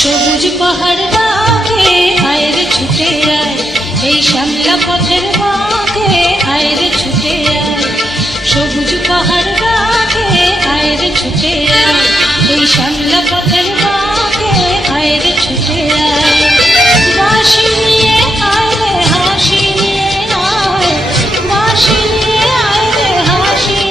সবুজ পাহাড় ডাকে আয়রে ছুটে আয়। এই শ্যামলা পথের বাঁকে, আয়রে ছুটে আয়। সবুজ পাহাড় ডাকে আয়রে ছুটে আয়। এই শ্যামলা পথের